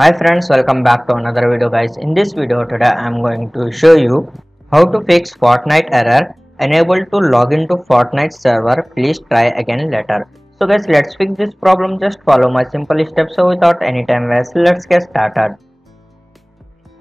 Hi friends, welcome back to another video guys. In this video today I am going to show you how to fix Fortnite error. Unable to log into Fortnite server, please try again later. So guys, let's fix this problem. Just follow my simple steps so without any time waste, let's get started.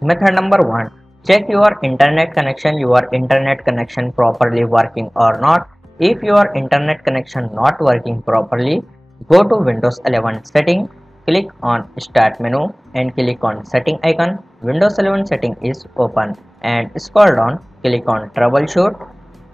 Method number 1. Check your internet connection, your internet connection properly working or not. If your internet connection not working properly, go to Windows 11 setting click on start menu and click on setting icon. Windows 11 setting is open and scroll down click on troubleshoot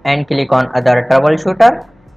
and click on other troubleshooter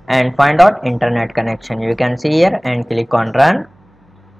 and find out internet connection. You can see here and click on run.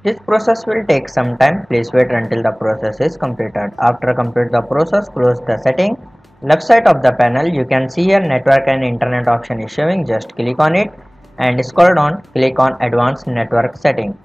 This process will take some time. Please wait until the process is completed. After complete the process close the setting. Left side of the panel you can see here network and internet option is showing. Just click on it and scroll down. Click on advanced network setting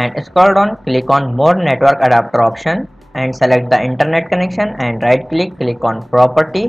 and scroll down click on more network adapter option and select the internet connection and right click click on property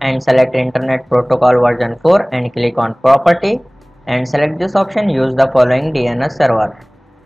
and select internet protocol version 4 and click on property and select this option use the following DNS server.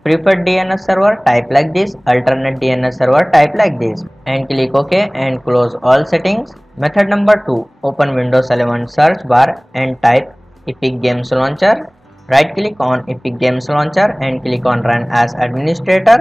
Preferred DNS server type like this. Alternate DNS server type like this. And click OK and close all settings. Method number 2 open Windows 11 search bar and type Epic Games Launcher right click on epic games launcher and click on run as administrator.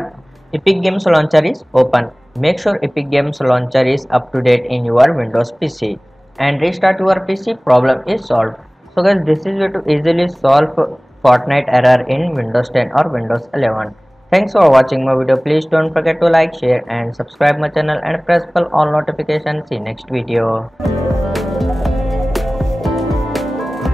Epic games launcher is open. Make sure epic games launcher is up to date in your windows pc and restart your pc problem is solved. So guys this is way to easily solve fortnite error in windows 10 or windows 11 thanks for watching my video. Please don't forget to like share and subscribe my channel and press bell all notifications. See next video